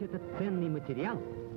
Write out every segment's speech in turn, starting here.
этот ценный материал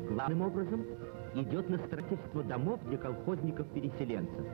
главным образом идет на строительство домов для колхозников-переселенцев.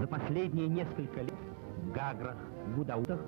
За последние несколько лет в Гаграх, Гудаутах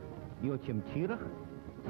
и Очемчирах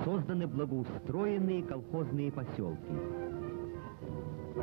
созданы благоустроенные колхозные поселки. Из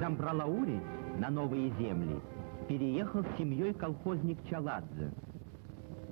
Амбралаури на новые земли переехал с семьей колхозник Чаладзе.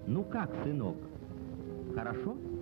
Ну как, сынок, хорошо? Абхазия –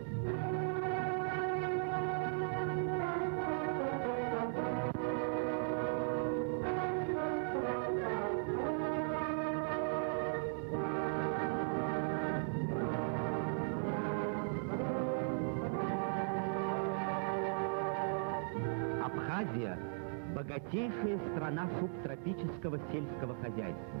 богатейшая страна субтропического сельского хозяйства.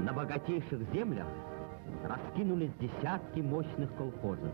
На богатейших землях раскинулись десятки мощных колхозов.